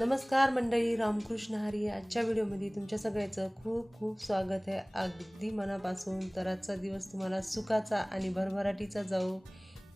नमस्कार मंडळी रामकृष्ण हरी. आजच्या व्हिडिओमध्ये तुमच्या सगळ्याचं खूप खूप स्वागत आहे. अगदी मनापासून तर आजचा दिवस तुम्हाला सुखाचा आणि भरभराटीचा जाऊ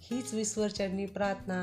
हीच विश्वचरणी प्रार्थना.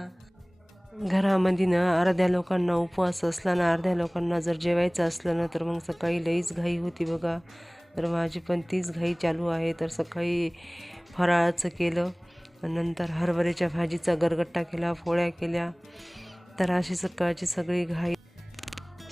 घरामध्ये ना अर्ध्या लोकांना उपवास असला ना अर्ध्या लोकांना जर जेवायचं असलं ना तर मग सकाळी लईच घाई होती बघा. तर माझी पण तीच घाई चालू आहे. तर सकाळी फराळाचं केलं नंतर हरभऱ्याच्या भाजीचा गरगट्टा केला फोळ्या केल्या. तर अशी सकाळची सगळी घाई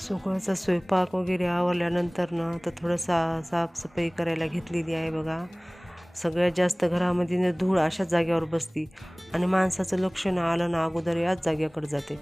सकाळचा स्वयंपाक वगैरे आवरल्यानंतर ना तर थोडंसा साफसफाई करायला घेतलेली आहे बघा. सगळ्यात जास्त घरामध्ये ना धूळ अशाच जागेवर बसती आणि माणसाचं लक्ष ना आलं ना अगोदर याच जाग्याकडे जाते.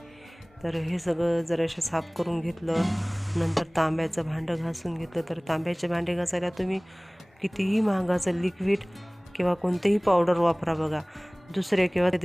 तर हे सगळं जराशा साफ करून घेतलं नंतर तांब्याचं भांडं घासून घेतलं तर तांब्याचे भांडे घासायला तुम्ही कितीही महागाचं लिक्विड किंवा कोणतेही पावडर वापरा बघा. दुसरे किंवा त्या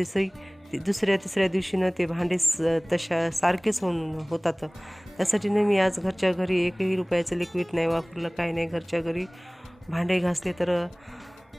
दुसऱ्या तिसऱ्या दिवशीनं ते भांडे स तशा सारखेच होऊन होतात. त्यासाठी ना मी आज घरच्या घरी एकही रुपयाचं लिक्विड नाही वापरलं काही नाही. घरच्या घरी भांडे घासले तर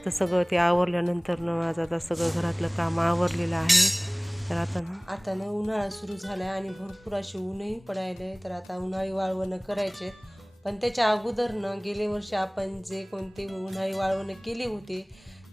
तर सगळं ते आवरल्यानंतर ना माझं आता सगळं घरातलं काम आवरलेलं आहे. तर आता ना? आता ना उन्हाळा सुरू झाला आहे आणि भरपूर असे ऊनही पडायले. तर आता उन्हाळी वाळवणं करायचे. पण त्याच्या अगोदर न गेले वर्षी आपण जे कोणते उन्हाळी वाळवणं केली होती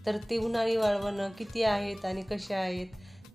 तर ते उन्हाळी वाळवणं किती आहेत आणि कसे आहेत?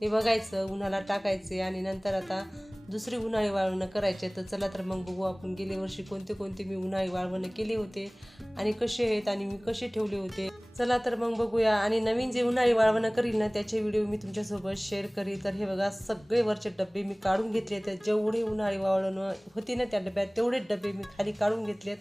ते बघायचं उन्हाला टाकायचे आणि नंतर आता दुसरी उन्हाळी वाळवणं करायचे. तर चला तर मग बघू आपण गेले वर्षी कोणते कोणते मी उन्हाळी वाळवणं केले होते आणि कसे आहेत आणि मी कसे ठेवले होते. चला तर मग बघूया. आणि नवीन जे उन्हाळी वाळवणं करील ना त्याचे व्हिडिओ मी तुमच्यासोबत शेअर करील. तर हे बघा सगळे वरचे डबे मी काढून घेतले तर जेवढे उन्हाळी वाळवणं होती ना त्या डब्यात तेवढेच डबे मी खाली काढून घेतलेत.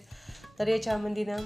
तर याच्यामध्ये ना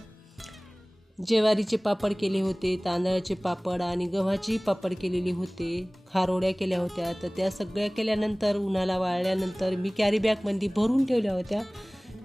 ज्वारीचे पापड केले होते तांदळाचे पापड आणि गव्हाची पापड केलेली होते. खारोड्या केल्या होत्या. तर त्या सगळ्या केल्यानंतर उन्हाला वाळल्यानंतर मी कॅरी बॅगमध्ये भरून ठेवल्या होत्या.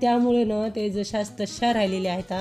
त्यामुळे ना ते जशाच तशा राहिलेल्या आहेत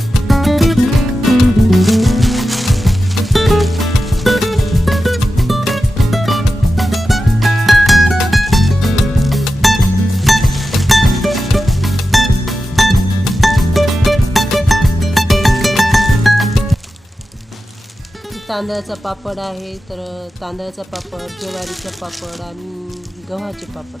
तांदळाचा पापड आहे तर तांदळाचा पापड ज्वारीचा पापड आणि गव्हाचे पापड.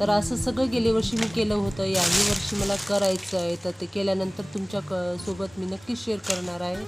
तर असं सगळं गेल्या वर्षी मी केलं होतं. याही वर्षी मला करायचं आहे. तर ते केल्यानंतर तुमच्या क सोबत मी नक्की शेअर करणार आहे.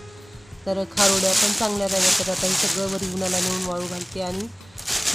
तर खारोड्या पण चांगल्या राहिल्या. तर आता हे सगळं वरी उन्हाला नेऊन वाळू घालते आणि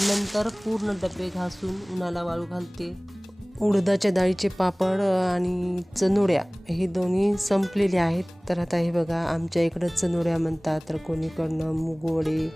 नंतर पूर्ण डबे घासून उन्हाला वाळू घालते. उडदाच्या डाळीचे पापड आणि चनुड्या हे दोन्ही संपलेले आहेत. तर आता हे बघा आमच्या इकडं चनुड्या म्हणतात तर कोणीकडनं मुगवडे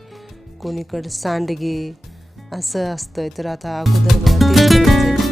कोणीकडं सांडगे असं असतं तर आता अगोदर मला तेच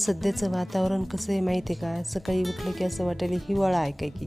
सध्याचं वातावरण कसं आहे माहिती आहे का? सकाळी उठलं की असं वाटायला हिवाळा आहे काय की.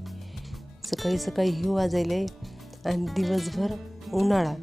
सकाळी सकाळी हिव वाजायला आहे आणि दिवसभर उन्हाळा.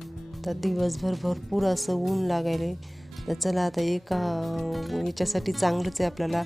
तर दिवसभर भरपूर असं ऊन लागायले. तर चला आता एका याच्यासाठी चांगलंच आहे आपल्याला.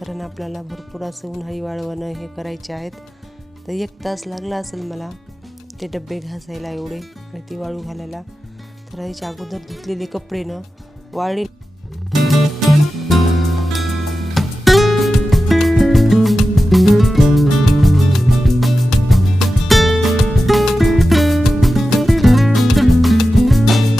कारण आपल्याला भरपूर असं उन्हाळी वाळवणं हे करायचे आहेत. तर एक तास लागला असेल मला ते डबे घासायला एवढे आणि ती वाळू घालायला. तर याच्या अगोदर धुतलेले कपडे ना वाळले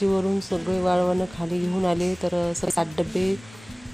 आता सगळे वाळवणं खाली घेऊन आले. तर सात डबे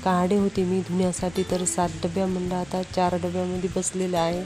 काढे होते मी धुण्यासाठी. तर सात डब्या म्हणलं आता चार डब्यामध्ये बसलेलं आहे.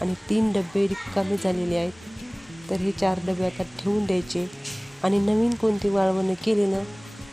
आणि तीन डबे रिकामे झालेले आहेत. तर हे चार डबे आता ठेवून द्यायचे. आणि नवीन कोणती वाळवणं केली ना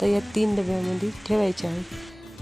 तर या तीन डब्यामध्ये ठेवायचे आहेत.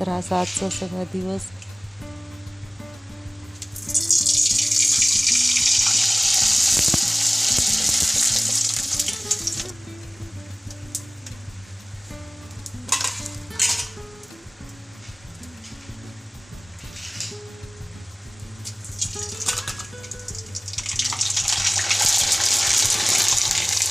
तर असा आजचा सगळा दिवस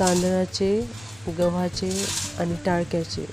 तांदळाचे गव्हाचे आणि टाळक्याचे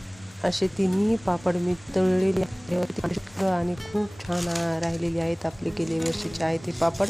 असे तिन्ही पापड मी तळलेले ते आणि खूप छान राहिलेले आहेत आपले गेले वर्षीचे आहेत ते पापड.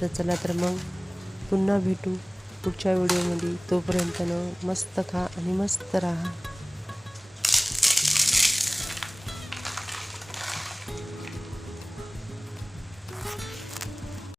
तर चला तर मग पुन्हा भेटू पुढच्या व्हिडिओमध्ये. तोपर्यंत मस्त खा आणि मस्त राहा.